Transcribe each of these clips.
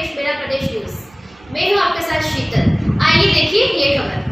प्रदेश, मेरा प्रदेश न्यूज़ मैं हूँ आपके साथ शीतल. आइए देखिए ये खबर.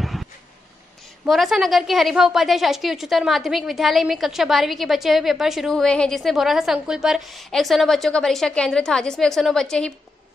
भोरासा नगर के हरिभा उपाध्याय शासकीय उच्चतर माध्यमिक विद्यालय में कक्षा बारहवीं के बच्चे हुए पेपर शुरू हुए हैं, जिसमें भोरासा संकुल पर 109 बच्चों का परीक्षा केंद्र था, जिसमें 109 बच्चे ही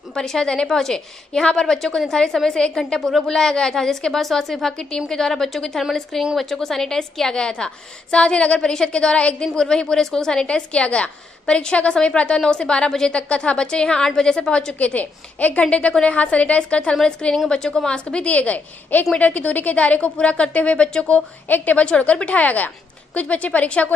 परीक्षा देने पहुँचे। यहाँ पर बच्चों को निर्धारित समय से एक घंटा पूर्व बुलाया गया था, जिसके बाद स्वास्थ्य विभाग की टीम के द्वारा बच्चों की थर्मल स्क्रीनिंग, बच्चों को सैनिटाइज किया गया था। साथ ही नगर परिषद के द्वारा एक दिन पूर्व ही पूरे स्कूल को सैनिटाइज किया गया। परीक्षा का समय प्रातः नौ से बारह बजे तक का था। बच्चे यहाँ आठ बजे से पहुँच चुके थे। एक घंटे तक उन्हें हाथ सैनिटाइज कर थर्मल स्क्रीनिंग में बच्चों को मास्क भी दिए गए। एक मीटर की दूरी के दायरे को पूरा करते हुए बच्चों को एक टेबल छोड़कर बिठाया गया। कुछ बच्चे परीक्षा को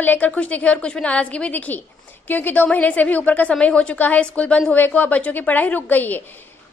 लेकर खुश दिखे और कुछ में नाराज़गी भी दिखी। क्योंकि दो महीने से भी ऊपर का समय हो चुका है, स्कूल बंद हुए को अब बच्चों की पढ़ाई रुक गई है,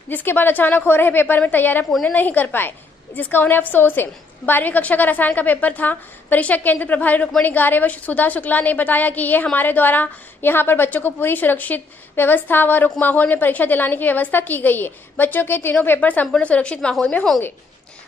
जिसके बाद अचानक हो रहे पेपर में तैयारियाँ पूर्ण नहीं कर पाए, जिसका उन्हें अफसोस है। बारहवीं कक्षा का रसायन का पेपर था। परीक्षा केंद्र प्रभारी रुक्मणी गारे व सुधा शुक्ला ने बताया कि ये हमारे द्वारा यहाँ पर बच्चों को पूरी सुरक्षित व्यवस्था व रुक माहौल में परीक्षा दिलाने की व्यवस्था की गई है। बच्चों के तीनों पेपर संपूर्ण सुरक्षित माहौल में होंगे।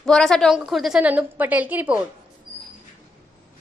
बोरासा टोंक, खुर्द से नन्नू पटेल की रिपोर्ट।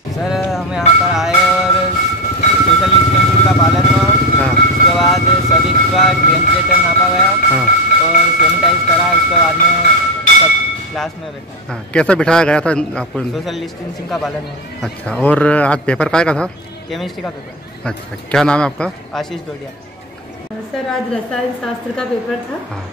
सर, हम यहाँ पर आए और पालन हुआ हाँ। उसके बाद सभी का टेम्परेचर नापा गया। हाँ। और सैनिटाइज करा उसके बाद में सब क्लास में बैठा। हाँ कैसा बिठाया गया था आपको? सोशल डिस्टेंसिंग का पालन हुआ अच्छा और आज पेपर काय का था? केमिस्ट्री का पेपर अच्छा क्या नाम है आपका? आशीष डोडिया। सर आज रसायन शास्त्र का पेपर था। हाँ।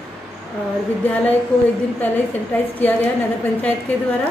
और विद्यालय को एक दिन पहले ही सैनिटाइज किया गया नगर पंचायत के द्वारा।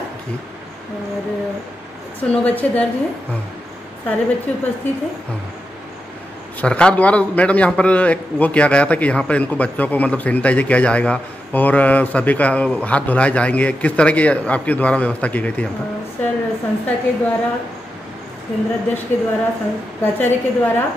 और सुनो बच्चे दर्ज हैं। हाँ। सारे बच्चे उपस्थित हैं। हाँ। सरकार द्वारा मैडम यहाँ पर एक वो किया गया था कि यहाँ पर इनको बच्चों को मतलब सैनिटाइज किया जाएगा और सभी का हाथ धुलाए जाएँगे। किस तरह की आपके द्वारा व्यवस्था की गई थी यहाँ पर? सर संस्था के द्वारा केंद्र अध्यक्ष के द्वारा प्राचार्य के द्वारा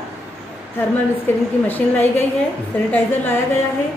थर्मल स्कैनिंग की मशीन लाई गई है सैनिटाइजर लाया गया है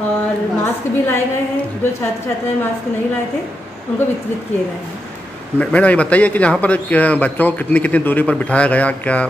और मास्क। भी लाए गए हैं। जो छात्र छात्राएँ मास्क नहीं लाए थे उनको वितरित किए गए हैं। मैडम ये बताइए कि यहाँ पर बच्चों को कितनी कितनी दूरी पर बिठाया गया? क्या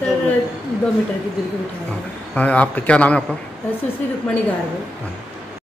सर दो मीटर की दूरी पर बिठाया। हाँ, आपका क्या नाम है आपका? सुश्री रुक्मणी गार्ग।